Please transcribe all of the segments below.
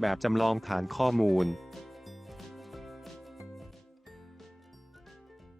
แบบจำลองฐานข้อมูล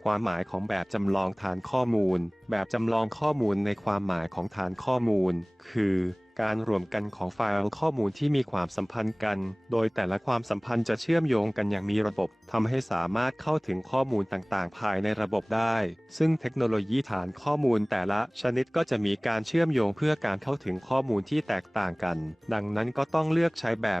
ความหมายของแบบจำลองฐานข้อมูล แบบจำลองข้อมูลในความหมายของฐานข้อมูล คือ การรวมกันของไฟล์ข้อมูลที่มีความสัมพันธ์กัน โดยแต่ละความสัมพันธ์จะเชื่อมโยงกันอย่างมีระบบทำให้สามารถเข้าถึงข้อมูลต่างๆ ภายในระบบได้ ซึ่งเทคโนโลยีฐานข้อมูลแต่ละชนิดก็จะมีการเชื่อมโยงเพื่อการเข้าถึงข้อมูลที่แตกต่างกัน ดังนั้นก็ต้องเลือกใช้แบบ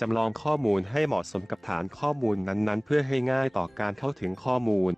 จำลองข้อมูลให้เหมาะสมกับฐานข้อมูลนั้นๆ เพื่อให้ง่ายต่อการเข้าถึงข้อมูล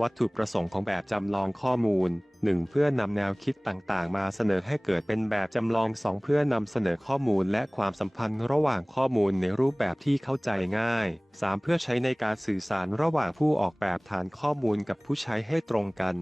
วัตถุประสงค์ของแบบจำลองข้อมูล 1. เพื่อนำแนวคิดต่างๆ มาเสนอให้เกิดเป็นแบบจำลอง 2. เพื่อนำเสนอข้อมูลและความสัมพันธ์ระหว่างข้อมูลในรูปแบบที่เข้าใจง่าย 3. เพื่อใช้ในการสื่อสารระหว่างผู้ออกแบบฐานข้อมูลกับผู้ใช้ให้ตรงกัน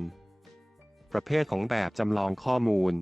ประเภทของแบบจำลองข้อมูล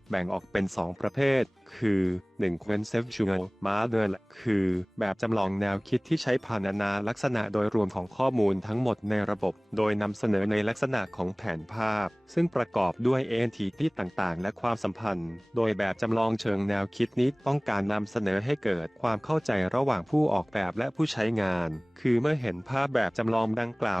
แบ่งออกเป็น 2 ประเภทคือ 1. conceptual model คือ แบบจำลองแนวคิดที่ใช้พรรณนาลักษณะโดยรวมของข้อมูลทั้งหมดในระบบ โดยนำเสนอในลักษณะของแผนภาพ ซึ่งประกอบด้วย entity ต่างๆ และความสัมพันธ์ โดยแบบจำลองเชิงแนวคิดนี้ต้องการนำเสนอให้เกิดความเข้าใจระหว่างผู้ออกแบบและผู้ใช้งาน คือเมื่อเห็นภาพแบบจำลองดังกล่าว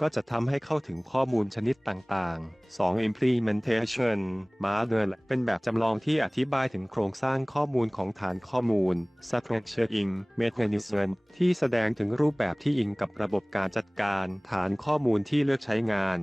ก็จะทำให้เข้าถึงข้อมูลชนิดต่างๆ 2. implementation model เป็นแบบจำลองที่อธิบายถึงโครงสร้างข้อมูลของฐานข้อมูล structuring mechanism ที่แสดงถึงรูปแบบที่อิงกับระบบการจัดการฐานข้อมูลที่เลือกใช้งาน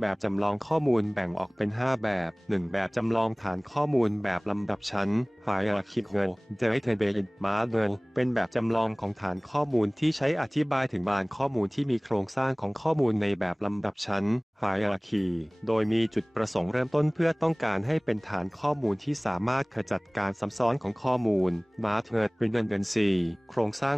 แบบจำลองข้อมูลแบ่งออกเป็น 5 แบบ 1 แบบจำลองฐานข้อมูลแบบลำดับชั้น Hierarchical Database Model เป็นแบบจำลองของฐานข้อมูลที่ใช้อธิบายถึงบานข้อมูลที่มีโครงสร้างของข้อมูลในแบบลำดับชั้น Hierarchy โดยมีจุดประสงค์เริ่มต้นเพื่อต้องการให้เป็นฐานข้อมูลที่สามารถขจัดการซ้ำซ้อนของข้อมูล Master Redundancy โครงสร้าง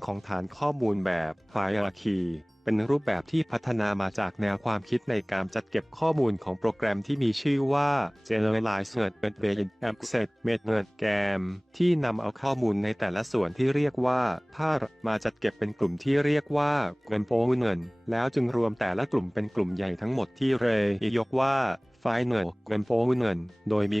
ของฐานข้อมูลแบบ Hierarchy เป็นรูปแบบที่พัฒนามาจากแนวความคิดในการจัดเก็บข้อมูลของโปรแกรมที่มีชื่อว่า Generalized Database Access Method GAM ที่นำเอาข้อมูลในแต่ละส่วนที่เรียกว่าธาตุมาจัดเก็บเป็นกลุ่มที่เรียกว่า Component แล้วจึงรวมแต่ละกลุ่มเป็นกลุ่มใหญ่ทั้งหมดที่เรย์ยกว่า Final Component โดยมี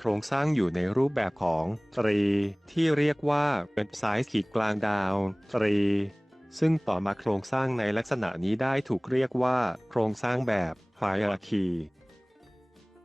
โครงสร้างอยู่ในรูปแบบของตรี ที่เรียกว่าเป็นไซส์ขีดกลางดาวตรี ซึ่งต่อมาโครงสร้างในลักษณะนี้ได้ถูกเรียกว่า โครงสร้างแบบ Hierarchy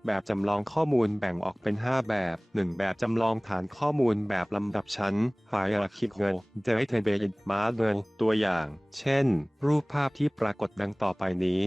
แบบจำลองข้อมูลแบ่งออกเป็น 5 แบบ 1 แบบจำลองฐานข้อมูลแบบลำดับชั้น Hierarchical Database Model ตัวอย่าง เช่น รูปภาพที่ปรากฏดังต่อไปนี้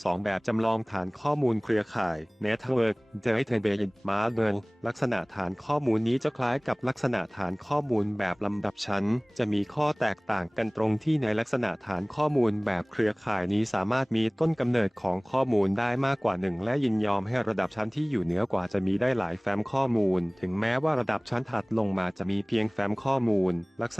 2 แบบจำลองฐานข้อมูลเครือข่าย Network Database Model ลักษณะฐานข้อมูลนี้จะคล้ายกับลักษณะฐานข้อมูลแบบลำดับชั้น จะมีข้อแตกต่างกันตรงที่ในลักษณะฐานข้อมูลแบบเครือข่ายนี้สามารถมีต้นกำเนิดของข้อมูลได้มากกว่าหนึ่งและยินยอมให้ระดับชั้นที่อยู่เหนือกว่าจะมีได้หลายแฟ้มข้อมูล ถึงแม้ว่าระดับชั้นถัดลงมาจะมีเพียงแฟ้มข้อมูล ลักษ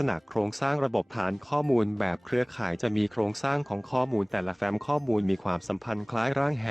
ณะโครงสร้างระบบฐานข้อมูลแบบเครือข่ายจะมีโครงสร้างของข้อมูลแต่ละแฟ้มข้อมูลมีความสัมพันธ์คล้ายร่างแห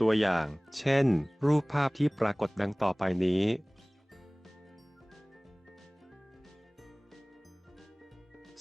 ตัวอย่าง เช่น รูปภาพที่ปรากฏดังต่อไปนี้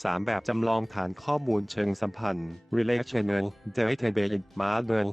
3 แบบจำลองฐานข้อมูลเชิงสัมพันธ์ relational database model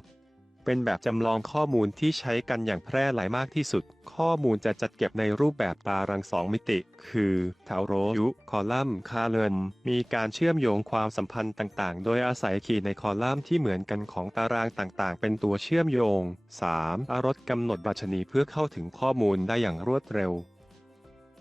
เป็นแบบจำลองข้อมูลที่ใช้กันอย่างแพร่หลายมากที่สุด ข้อมูลจะจัดเก็บในรูปแบบตารางสองมิติ คือแถวโรยุ คอลัมน์ คาเรนมีการเชื่อมโยงความสัมพันธ์ต่าง ๆ โดยอาศัยขีดในคอลัมน์ที่เหมือนกันของตารางต่าง ๆ เป็นตัวเชื่อมโยง 3. อารถกำหนดบัชนีเพื่อเข้าถึงข้อมูลได้อย่างรวดเร็ว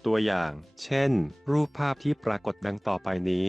ตัวอย่าง เช่น รูปภาพที่ปรากฏดังต่อไปนี้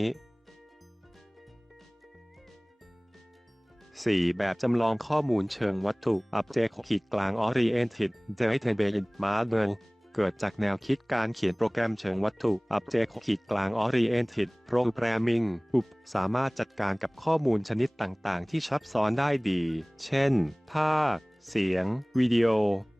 4. แบบจำลองข้อมูลเชิงวัตถุ Object ขีดกลาง Oriented Database Model เกิดจากแนวคิดการเขียนโปรแกรมเชิงวัตถุ Object ขีดกลาง Oriented Programming อุปสามารถจัดการกับข้อมูลชนิดต่างๆ ที่ซับซ้อนได้ดี เช่น ภาพ เสียง วิดีโอ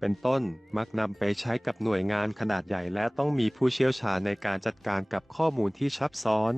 เป็นต้น มักนำไปใช้กับหน่วยงานขนาดใหญ่และต้องมีผู้เชี่ยวชาญในการจัดการกับข้อมูลที่ซับซ้อน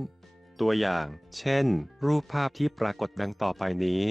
ตัวอย่าง เช่น รูปภาพที่ปรากฏดังต่อไปนี้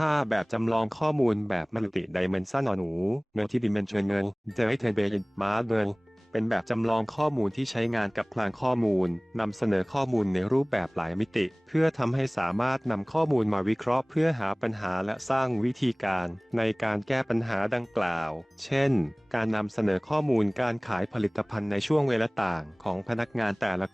5 แบบจำลองข้อมูลแบบมัลติไดเมนชันหนู Multidimensional Database Model เเป็นแบบจำลองข้อมูลที่ใช้งานกับคลางข้อมูลนำเสนอข้อมูลในรูปแบบหลายมิติ เพื่อทำให้สามารถนำข้อมูลมาวิเคราะห์ เพื่อหาปัญหาและสร้างวิธีการในการแก้ปัญหาดังกล่าว เช่น การนำเสนอข้อมูลการขายผลิตภัณฑ์ในช่วงเวลาต่างของพนักงานแต่ละ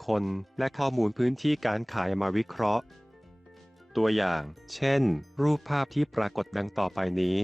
คน และข้อมูลพื้นที่การขายมาวิเคราะห์ ตัวอย่าง เช่น รูปภาพที่ปรากฏดังต่อไปนี้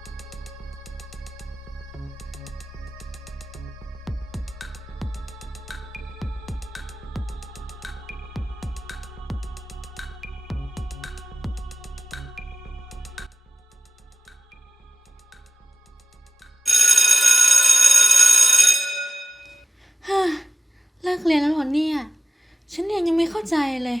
ใจเลย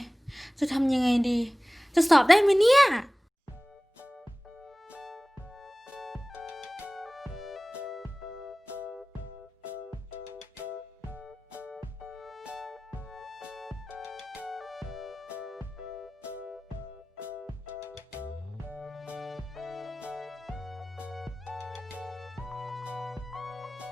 จะทำยังไงดี จะสอบได้ไหมเนี่ย